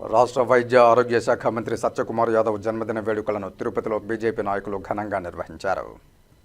రాష్ట్ర వైద్య ఆరోగ్య శాఖ మంత్రి సత్యకుమార్ యాదవ్ జన్మదిన వేడుకలను తిరుపతిలో బీజేపీ నాయకులు ఘనంగా నిర్వహించారు.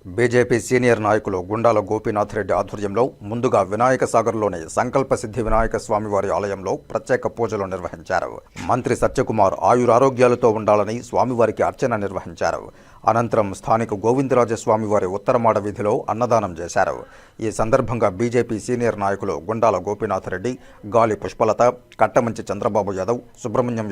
బీజేపీ సీనియర్ నాయకులు గుండాల గోపీనాథ్ రెడ్డి ఆధ్వర్యంలో ముందుగా వినాయక సాగర్లోని సంకల్ప సిద్ధి వినాయక స్వామివారి ఆలయంలో ప్రత్యేక పూజలు నిర్వహించారు. మంత్రి సత్యకుమార్ ఆయురారోగ్యాలతో ఉండాలని స్వామివారికి అర్చన నిర్వహించారు. అనంతరం స్థానిక గోవిందరాజస్వామి వారి ఉత్తరమాడ వీధిలో అన్నదానం చేశారు. ఈ సందర్భంగా బీజేపీ సీనియర్ నాయకులు గుండాల గోపీనాథ్ రెడ్డి గాలి పుష్పలత కట్టమంచి చంద్రబాబు యాదవ్ సుబ్రహ్మణ్యం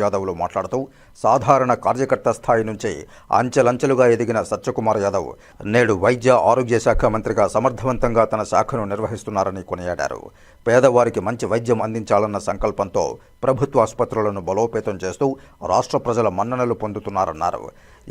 యాదవ్లు మాట్లాడుతూ సాధారణ కార్యకర్త స్థాయి నుంచి అంచెలంచెలుగా ఎదిగిన సత్యకుమార్ యాదవ్ నేడు వైద్య ఆరోగ్య శాఖ మంత్రిగా సమర్థవంతంగా తన శాఖను నిర్వహిస్తున్నారని కొనియాడారు. పేదవారికి మంచి వైద్యం అందించాలన్న సంకల్పంతో ప్రభుత్వ ఆసుపత్రులను బలోపేతం చేస్తూ రాష్ట్ర ప్రజల మన్ననలు పొందుతున్నారన్నారు.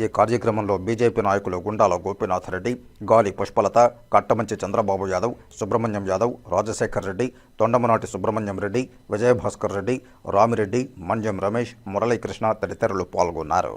ఈ కార్యక్రమంలో బీజేపీ నాయకులు గుండాల గోపీనాథ్ రెడ్డి గాలి పుష్పలత కట్టమంచి చంద్రబాబు యాదవ్ సుబ్రహ్మణ్యం యాదవ్ రాజశేఖర్ రెడ్డి తొండమనాటి సుబ్రహ్మణ్యం రెడ్డి విజయభాస్కర్ రెడ్డి రామిరెడ్డి మంజం రమేష్ మురళీకృష్ణ తదితరులు పాల్గొన్నారు.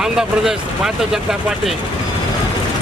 ఆంధ్రప్రదేశ్ భారతీయ జనతా పార్టీ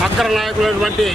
అగ్ర నాయకులైనటువంటి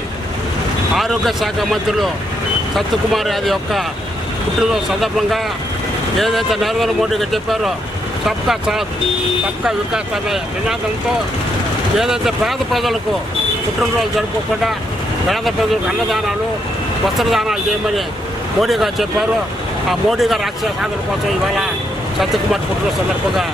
ఆరోగ్య శాఖ మంత్రులు సత్యకుమార్ యాదవ్ యొక్క పుట్టినరోజు సందర్భంగా ఏదైతే నరేంద్ర మోడీ గారు చెప్పారో సబ్కా సాత్ సబ్కా వికాస్ అనే నినాదంతో ఏదైతే పేద ప్రజలకు పుట్టినరోజు జరుపుకోకుండా పేద ప్రజలకు అన్నదానాలు వస్త్రదానాలు చేయమని మోడీ గారు చెప్పారు. ఆ మోడీ గారు రాష్ట్ర సాధన కోసం ఇవాళ సత్యకుమార్ పుట్టిన సందర్భంగా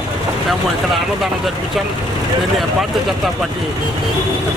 మేము ఇక్కడ అన్నదానం జరిపించాం. దీన్ని భారతీయ జనతా పార్టీ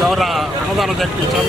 ద్వారా అన్నదానం జరిపించాం.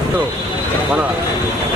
అంటూ మన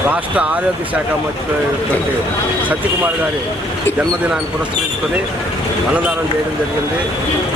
రాష్ట్ర ఆరోగ్య శాఖ మంత్రి సత్యకుమార్ గారి జన్మదినాన్ని పురస్కరించుకొని అన్నదానం చేయడం జరిగింది.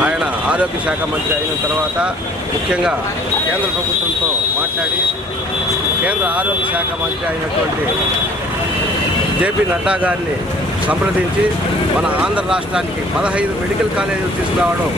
ఆయన ఆరోగ్య శాఖ మంత్రి అయిన తర్వాత ముఖ్యంగా కేంద్ర ప్రభుత్వంతో మాట్లాడి కేంద్ర ఆరోగ్య శాఖ మంత్రి అయినటువంటి జేపీ నడ్డా గారిని సంప్రదించి మన ఆంధ్ర రాష్ట్రానికి పదహైదు మెడికల్ కాలేజీలు తీసుకురావడం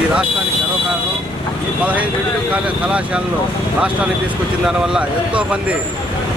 ఈ రాష్ట్రానికి గర్వకారణం. ఈ పదహైదు మెడికల్ కాలేజ్ కళాశాలను రాష్ట్రానికి తీసుకొచ్చిన దానివల్ల ఎంతోమంది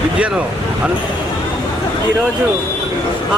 విద్యను అను ఈరోజు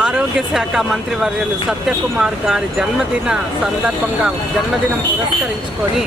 ఆరోగ్య శాఖ మంత్రివర్యులు సత్యకుమార్ గారి జన్మదిన సందర్భంగా జన్మదినం పురస్కరించుకొని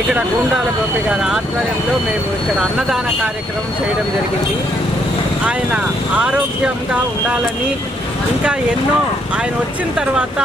ఇక్కడ గుండాల గోపి గారి ఆధ్వర్యంలో మేము ఇక్కడ అన్నదాన కార్యక్రమం చేయడం జరిగింది. ఆయన ఆరోగ్యంగా ఉండాలని ఇంకా ఎన్నో ఆయన వచ్చిన తర్వాత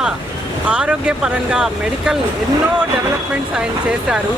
ఆరోగ్యపరంగా మెడికల్ ఎన్నో డెవలప్మెంట్స్ ఆయన చేశారు.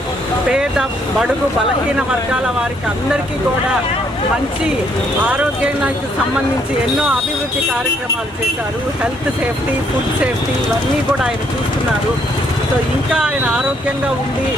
పేద బడుగు బలహీన వర్గాల వారికి అందరికీ కూడా మంచి ఆరోగ్యానికి సంబంధించి ఎన్నో అభివృద్ధి కార్యక్రమాలు చేశారు. హెల్త్ సేఫ్టీ ఫుడ్ సేఫ్టీ ఇవన్నీ కూడా ఆయన చూస్తున్నారు. సో ఇంకా ఆయన ఆరోగ్యంగా ఉండి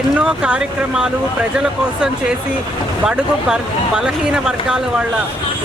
ఎన్నో కార్యక్రమాలు ప్రజల కోసం చేసి బడుగు బర్ బలహీన వర్గాల వాళ్ళ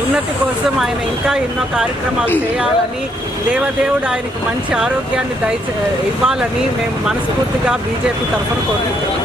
ఉన్నతి కోసం ఆయన ఇంకా ఎన్నో కార్యక్రమాలు చేయాలని దేవదేవుడు ఆయనకు మంచి ఆరోగ్యాన్ని దయచే ఇవ్వాలని మేము మనస్ఫూర్తిగా బీజేపీ తరఫున కోరుకుంటున్నాం.